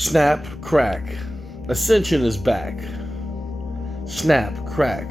Snap, crack. Ascension is back. Snap, crack.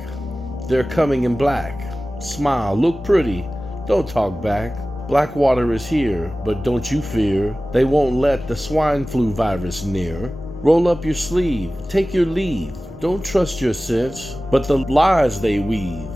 They're coming in black. Smile, look pretty. Don't talk back. Blackwater is here, but don't you fear. They won't let the swine flu virus near. Roll up your sleeve, take your leave. Don't trust your sense, but the lies they weave.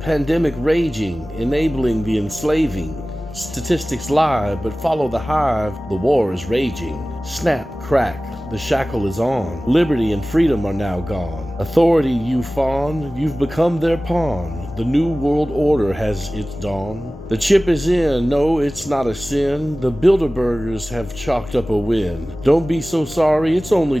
Pandemic raging, enabling the enslaving. Statistics lie, but follow the hive, the war is raging. Snap, crack, the shackle is on. Liberty and freedom are now gone. Authority you fawn, you've become their pawn. The new world order has its dawn. The chip is in, no, it's not a sin. The Bilderbergers have chalked up a win. Don't be so sorry, it's only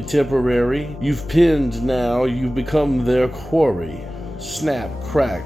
temporary. You've pinned now, you've become their quarry. Snap, crack,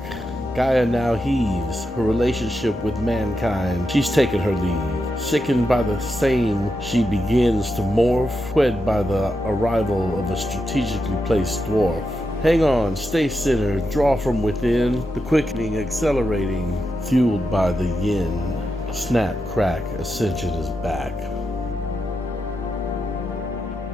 Gaia now heaves her relationship with mankind. She's taken her leave. Sickened by the same, she begins to morph, wed by the arrival of a strategically placed dwarf. Hang on, stay centered, draw from within, the quickening accelerating, fueled by the yin. Snap, crack, ascension is back.